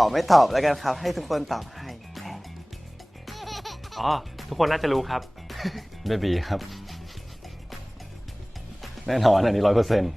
อไม่ตอบแล้วกันครับ ให้ทุกคนตอบให้อ๋อ ทุกคนน่าจะรู้ครับ เบบีครับ แน่นอนอันนี้ร้อยเปอร์เซ็นต์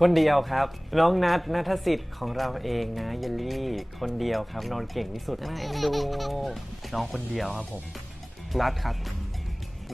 คนเดียวครับ น้องนัทนัทสิทธิ์ของเราเองนะเยลลี่ คนเดียวครับ นอนเก่งที่สุดน่าเอ็นดู น้องคนเดียวครับผม นัดครับ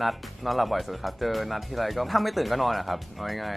นัดนอนหลับบ่อยสุดครับ เจอนัดที่ไรก็ถ้าไม่ตื่นก็นอนอะครับเอาง่าย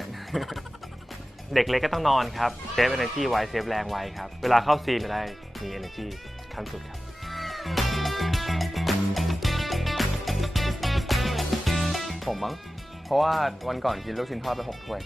เด็กเล็กก็ต้องนอนครับเซฟ energy ไว้เซฟแรงไว้ครับ เวลาเข้าซีนจะได้มี energy ขั้นสุดครับๆผมมั้ง เพราะว่าวันก่อนกินลูกชิ้นทอดไปหกถ้วย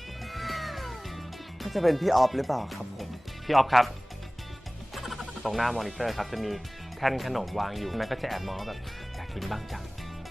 ก็จะเป็นพี่ออฟหรือเปล่าครับผม พี่ออฟครับ ตรงหน้ามอนิเตอร์ครับ จะมีแท่นขนมวางอยู่แม่ก็จะแอบมองว่าแบบอยากกินบ้างจัง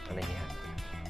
อะไรอย่างเงี้ย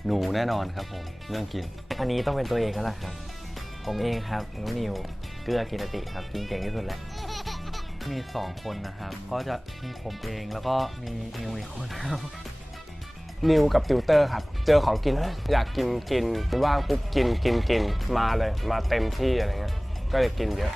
หนูแน่นอนครับผม เรื่องกิน อันนี้ต้องเป็นตัวเองแล้วล่ะครับ ผมเองครับน้องนิวเกลือกินติครับ กินเก่งที่สุดแหละมี 2 คนนะครับ ก็จะมีผมเองแล้วก็มีนิวอีกคนครับนิวกับติวเตอร์ครับ เจอของกินเอ้ยอยากกินกินว่างปุ๊บกินกินกินมาเลย มาเต็มที่อะไรเงี้ยก็เลยกินเยอะ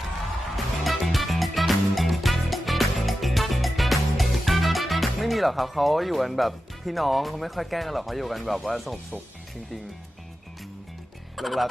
ไม่มีหรอกครับเขาอยู่กันแบบพี่น้องเขาไม่ค่อยแกล้งกันหรอกเขาอยู่กันแบบว่าสงบสุขจริงๆเลิกรัก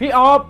พี่ออฟ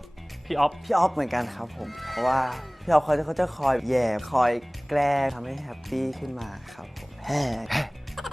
พี่ออฟพี่ออฟเหมือนกันครับผม เพราะว่าพี่ออฟเขาจะเขาจะคอยแย่คอยแกล้งทำให้แฮปปี้ขึ้นมาครับผมแฮ่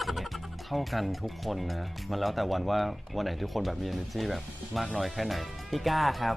อย่างเงี้ยเท่ากันทุกคนนะ มันแล้วแต่วันว่าวันไหนทุกคนแบบมี energy แบบมากน้อยแค่ไหน พี่ก้าครับ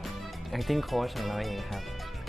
acting coach ของเราเองครับ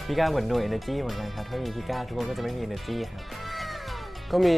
พี่ก้าเหมือนหน่วย energy เหมือนกันครับ ถ้ามีพี่ก้าทุกคนก็จะไม่มี energy ครับ ก็มี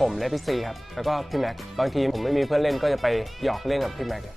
ผมและพี่ซีครับ แล้วก็พี่แม็ก บางทีผมไม่มีเพื่อนเล่นก็จะไปหยอกเล่นกับพี่แม็กเลย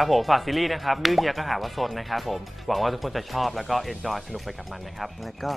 ครับผมฝากซีรีส์นะครับดื้อเฮียก็หาว่าซนนะครับผมหวังว่าทุกคนจะชอบแล้วก็ enjoy สนุกไปกับมันนะครับ แล้วก็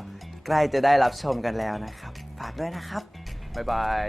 ใกล้จะได้รับชมกันแล้วนะครับ ฝากด้วยนะครับ บ๊ายบาย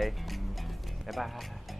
บ๊ายบาย